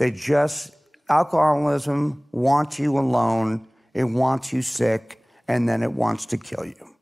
They just, alcoholism wants you alone, it wants you sick, and then it wants to kill you.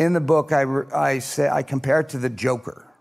In the book, I, I, say, I compare it to the Joker.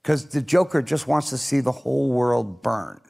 Because the Joker just wants to see the whole world burn.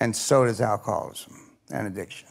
And so does alcoholism and addiction.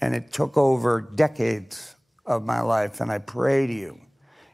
And it took over decades of my life. And I pray to you,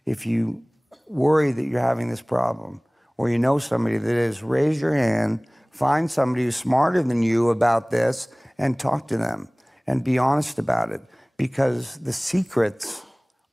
if you worry that you're having this problem, or you know somebody that is, raise your hand, find somebody who's smarter than you about this, and talk to them and be honest about it. Because the secrets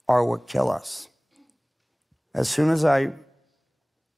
are what kill us. As soon as I,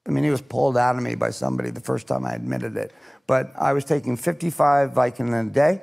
I mean, he was pulled out of me by somebody the first time I admitted it, but I was taking 55 Vicodin a day